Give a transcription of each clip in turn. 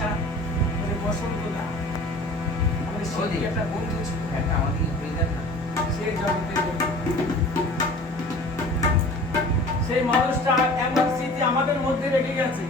ভালোবাসা মানে বসন্ত না মানে সেই একটা বন্ধু ছিল। একটা আমাকে হয়ে যান না। সে জগতে সেই মানুষটা এমন স্মৃতি আমাদের মধ্যে রেখে গেছে।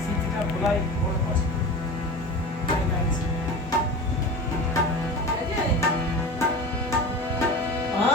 স্মৃতিটা ভোলাই বড় কষ্ট।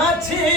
আছে।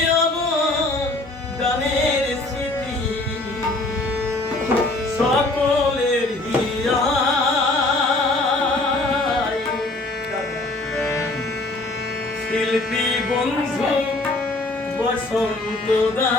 সন্তরা।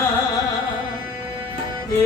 এ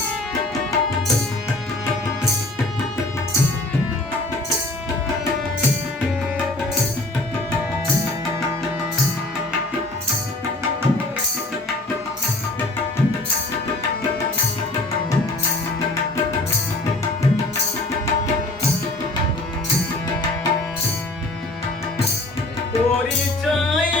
Body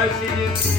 осенит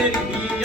Amen.